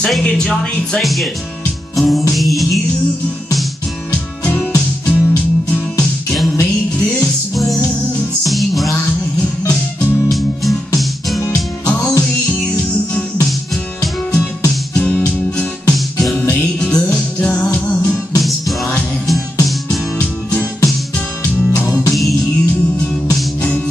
Take it, Johnny, take it. Only you.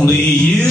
only you.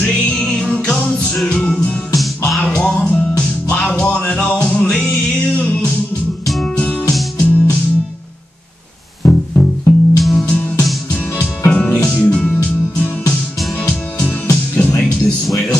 dream come true. My one, my one and only you. Only you can make this world.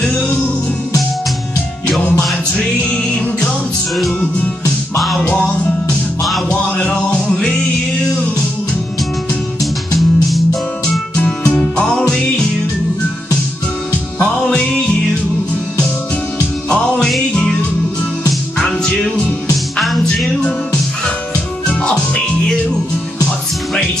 great.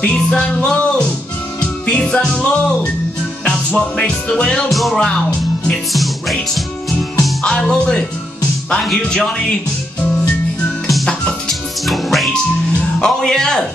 Peace and love, peace and love, that's what makes the world go round. It's great. I love it. Thank you, Johnny. That's great. Oh yeah,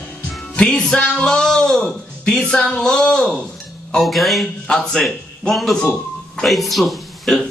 peace and love, peace and love. Okay, that's it. Wonderful. Great stuff. Yeah.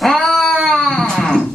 Mm.